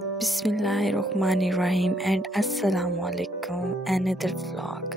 बिस्मिल्लाहिर्रहमानिर्रहीम एंड अस्सलाम वालेकुम अनदर व्लॉग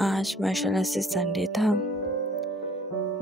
आज माशाल्लाह से संडे था।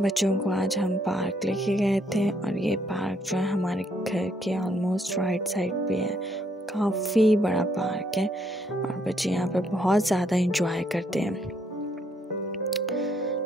बच्चों को आज हम पार्क लेके गए थे और ये पार्क जो है हमारे घर के ऑलमोस्ट राइट साइड पे है। काफ़ी बड़ा पार्क है और बच्चे यहाँ पे बहुत ज़्यादा इंजॉय करते हैं।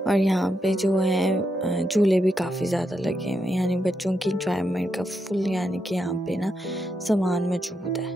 और यहाँ पे जो है झूले भी काफ़ी ज़्यादा लगे हुए हैं। यानी बच्चों की इंजॉयमेंट का फुल यानी कि यहाँ पे ना सामान मौजूद है।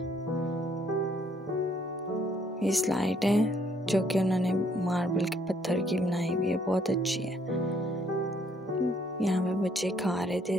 ये स्लाइड है, जो कि उन्होंने मार्बल के पत्थर की बनाई हुई है, बहुत अच्छी है। यहाँ पे बच्चे खा रहे थे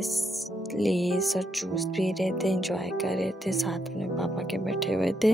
लेस और जूस पी रहे थे इंजॉय कर रहे थे, साथ में पापा के बैठे हुए थे।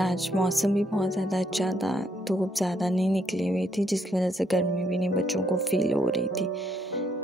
आज मौसम भी बहुत ज़्यादा अच्छा था धूप ज़्यादा नहीं निकली हुई थी जिसकी वजह से गर्मी भी नहीं बच्चों को फील हो रही थी।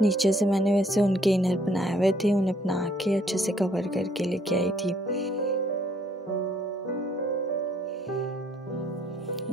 नीचे से मैंने वैसे उनके इनर बनाए हुए थे उन्हें बना के अच्छे से कवर करके लेके आई थी।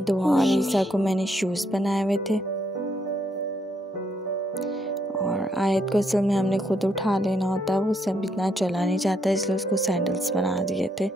दुआ ईसा को मैंने शूज़ बनाए हुए थे। और आयत को असल में हमने खुद उठा लेना होता है वो सब इतना चला नहीं जाता इसलिए उसको सैंडल्स बना दिए थे।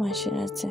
माशाल्लाह से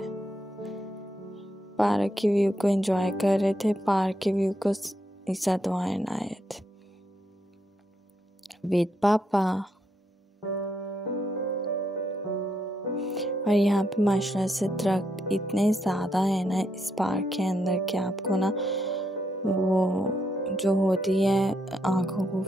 पार्क के व्यू को एंजॉय कर रहे थे। पार्क के व्यू को ईसा दुआन आए थे। विद पापा। और यहाँ पे माशाल्लाह से दरख्त इतने ज़्यादा है ना, इस पार्क के अंदर कि आपको ना वो जो होती है आँखों को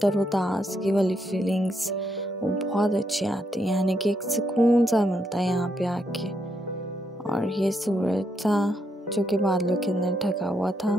तरोताज़गी वाली फीलिंग्स वो बहुत अच्छी आती है। यानी कि एक सुकून सा मिलता है यहाँ पे आके। और ये सूरज था जो कि बादलों के अंदर ढका हुआ था।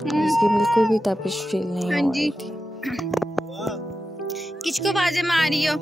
इसकी बिल्कुल भी तपिश फील नहीं हाँ हो रही थी। किसको बाजे मारी हो?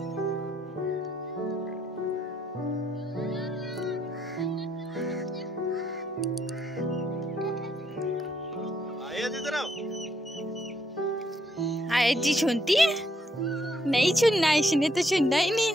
आयत जी सुनती है? नहीं सुनना इसने तो सुनना ही नहीं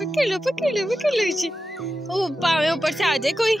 पकड़ लो पकड़ लो पकड़ लो इसे ओ पावे ऊपर से आ जाए कोई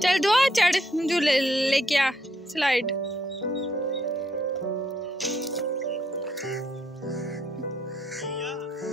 चल दो चढ़ झूले लेके आ स्लाइड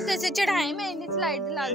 कैसे चढ़ाए मैंने स्लाइड ला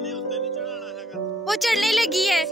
वो चढ़ने लगी है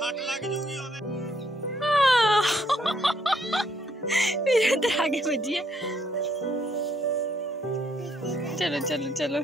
मेरे अंदर आगे बजी है चलो चलो चलो।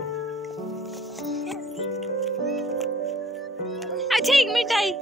अच्छा एक मिनट आई।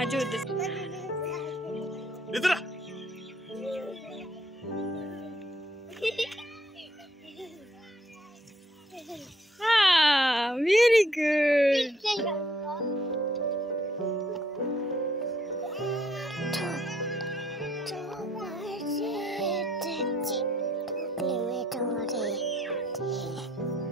आज इधर।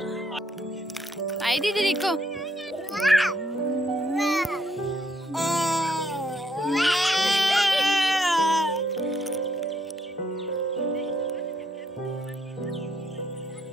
आई दीदी देखो।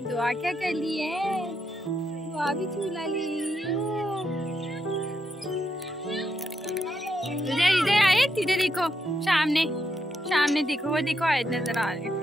दुआ क्या कर ली है? दुआ भी झूला ली इधर इधर आए, इधर देखो, सामने। सामने देखो, वो देखो आयत नज़र आ रही है।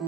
और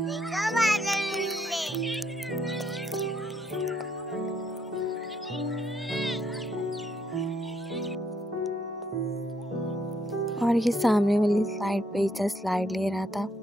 ये सामने वाली स्लाइड पे ईसा स्लाइड ले रहा था।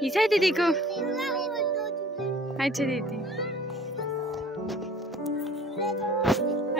खींचा है दीदी को अच्छा दीदी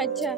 अच्छा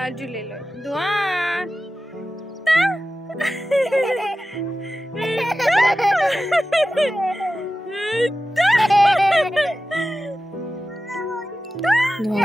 आज ले लो। दुआ।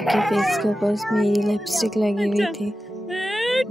के फेस के ऊपर मेरी लिपस्टिक लगी हुई थी।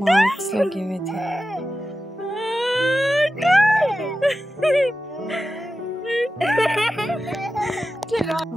मार्क्स लगे हुए थे।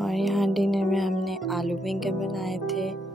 और यहाँ डिनर में हमने आलू बैंगन बनाए थे।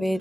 विद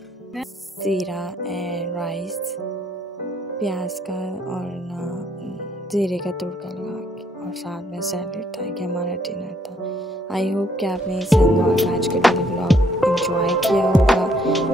जीरा एंड राइस प्याज का और ना, जीरे का तड़का लगा के और साथ में सैलड था कि हमारा डिनर था। आई होप कि आपने इस आज का डिनर ब्लॉग इंजॉय किया होगा।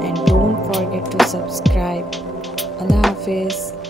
And don't forget to subscribe अल्लाह हाफिज़।